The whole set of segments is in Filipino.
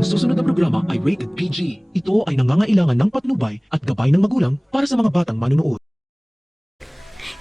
Ang susunod na programa ay rated PG. Ito ay nangangailangan ng patnubay at gabay ng magulang para sa mga batang manunood.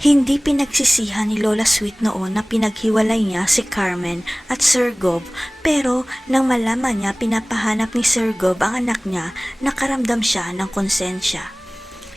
Hindi pinagsisihan ni Lola Sweet noon na pinaghiwalay niya si Carmen at Sir Gob pero nang malaman niya pinapahanap ni Sir Gob ang anak niya, nakaramdam siya ng konsensya.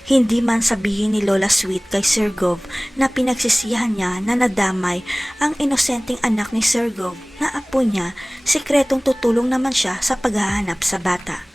Hindi man sabihin ni Lola Sweet kay Sir Gob na pinagsisihan niya na nadamay ang inosenteng anak ni Sir Gob na apo niya, sikretong tutulong naman siya sa paghahanap sa bata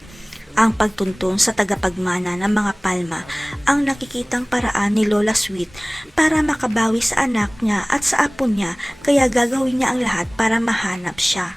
ang pagtuntun sa tagapagmana ng mga palma ang nakikitang paraan ni Lola Sweet para makabawi sa anak niya at sa apo niya kaya gagawin niya ang lahat para mahanap siya.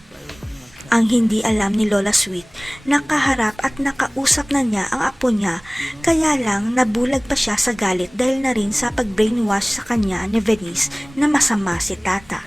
Ang hindi alam ni Lola Sweet, nakaharap at nakausap na niya ang apo niya. Kaya lang nabulag pa siya sa galit dahil na rin sa pag-brainwash sa kanya ni Venice na masama si Tata.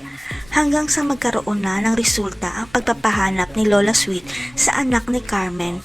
Hanggang sa magkaroon na ng resulta ang pagpapahanap ni Lola Sweet sa anak ni Carmen.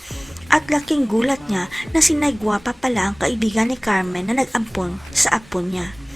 At laking gulat niya na si Naigwapa pala ang kaibigan ni Carmen na nag-ampon sa apo niya.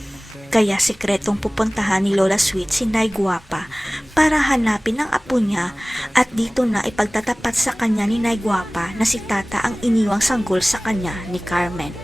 Kaya sikretong pupuntahan ni Lola Sweet si Naigwapa para hanapin ang apo niya at dito na ipagtatapat sa kanya ni Naigwapa na si Tata ang iniwang sanggol sa kanya ni Carmen.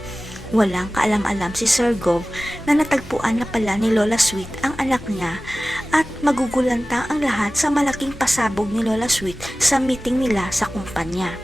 Walang kaalam-alam si Sir Gov na natagpuan na pala ni Lola Sweet ang anak niya at magugulantang ang lahat sa malaking pasabog ni Lola Sweet sa meeting nila sa kumpanya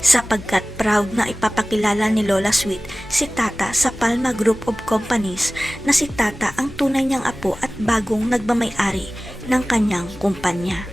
sapagkat proud na ipapakilala ni Lola Sweet si Tata sa Palma Group of Companies na si Tata ang tunay niyang apo at bagong nagmamayari ng kanyang kumpanya.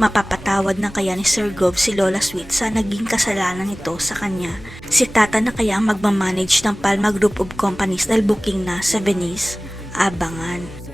Mapapatawad na kaya ni Sir Gov si Lola Sweet sa naging kasalanan nito sa kanya. Si Tata na kaya ang magmamanage ng Palma Group of Companies dahil booking na sa Venice. Abangan.